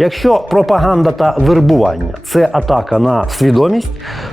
Якщо пропаганда та вербування це атака на свідомість,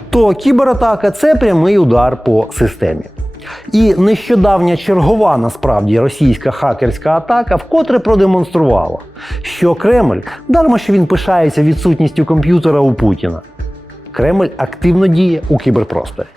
то кібератака це прямий удар по системі. І нещодавня чергова насправді російська хакерська атака вкотре продемонструвала, що Кремль, дарма що він пишається відсутністю комп'ютера у Путіна, Кремль активно діє у кіберпросторі.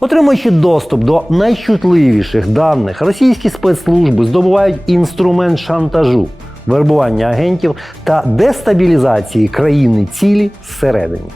Отримуючи доступ до найчутливіших даних, російські спецслужби здобувають інструмент шантажу, вербування агентів та дестабілізації країни цілі зсередині.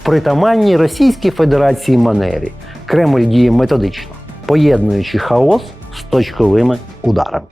В притаманній Російській Федерації манері Кремль діє методично, поєднуючи хаос з точковими ударами.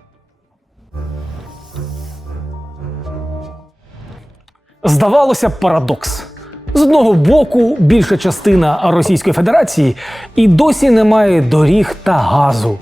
Здавалося парадокс. З одного боку, більша частина Російської Федерації і досі не має доріг та газу.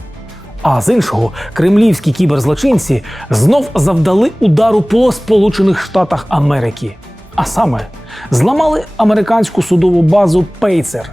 А з іншого, кремлівські кіберзлочинці знов завдали удару по Сполучених Штатах Америки. А саме зламали американську судову базу Pacer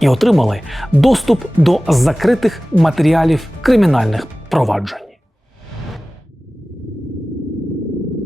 і отримали доступ до закритих матеріалів кримінальних проваджень.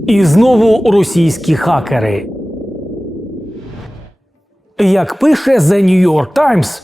І знову російські хакери. Як пише The New York Times,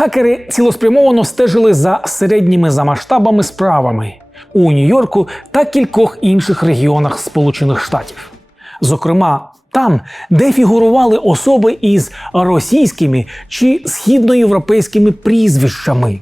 хакери цілеспрямовано стежили за середніми за масштабами справами у Нью-Йорку та кількох інших регіонах Сполучених Штатів. Зокрема, там, де фігурували особи із російськими чи східноєвропейськими прізвищами.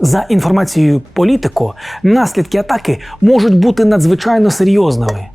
За інформацією політико, наслідки атаки можуть бути надзвичайно серйозними,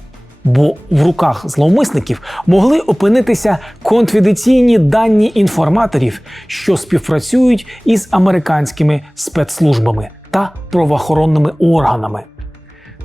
бо в руках зловмисників могли опинитися конфіденційні дані інформаторів, що співпрацюють із американськими спецслужбами та правоохоронними органами.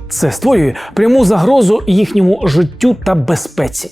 Це створює пряму загрозу їхньому життю та безпеці.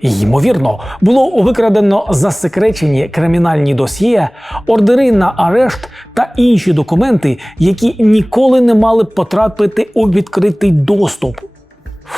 Ймовірно, було викрадено засекречені кримінальні досьє, ордери на арешт та інші документи, які ніколи не мали потрапити у відкритий доступ.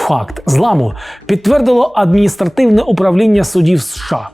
Факт зламу підтвердило адміністративне управління судів США.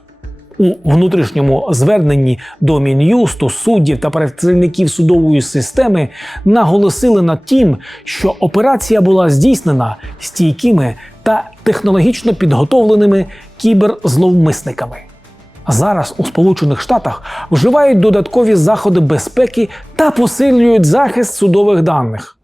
У внутрішньому зверненні до Мін'юсту суддів та працівників судової системи наголосили над тим, що операція була здійснена стійкими та технологічно підготовленими кіберзловмисниками. Зараз у Сполучених Штатах вживають додаткові заходи безпеки та посилюють захист судових даних.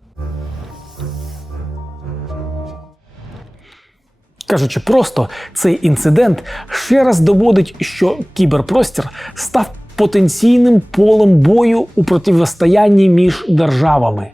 Кажучи просто, цей інцидент ще раз доводить, що кіберпростір став потенційним полем бою у протистоянні між державами.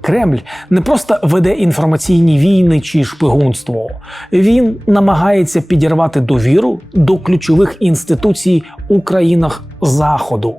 Кремль не просто веде інформаційні війни чи шпигунство, він намагається підірвати довіру до ключових інституцій у країнах Заходу.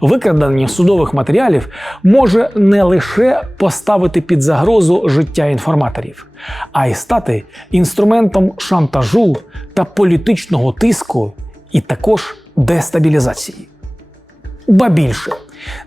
Викрадення судових матеріалів може не лише поставити під загрозу життя інформаторів, а й стати інструментом шантажу та політичного тиску, і також дестабілізації. Ба більше,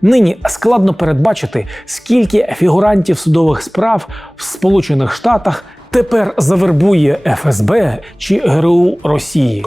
нині складно передбачити, скільки фігурантів судових справ в Сполучених Штатах тепер завербує ФСБ чи ГРУ Росії.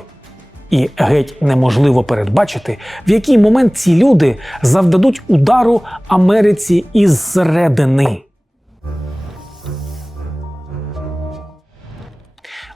І геть неможливо передбачити, в який момент ці люди завдадуть удару Америці із середини.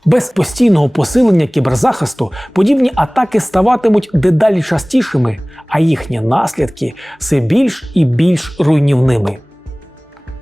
Без постійного посилення кіберзахисту подібні атаки ставатимуть дедалі частішими, а їхні наслідки все більш і більш руйнівними.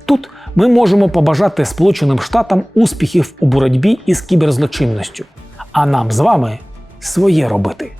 Тут ми можемо побажати Сполученим Штатам успіхів у боротьбі із кіберзлочинністю, а нам з вами своє робити.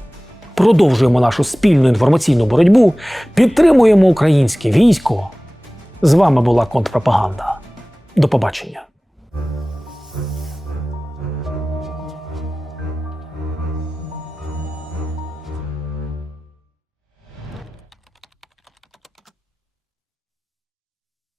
Продовжуємо нашу спільну інформаційну боротьбу, підтримуємо українське військо. З вами була контрпропаганда. До побачення.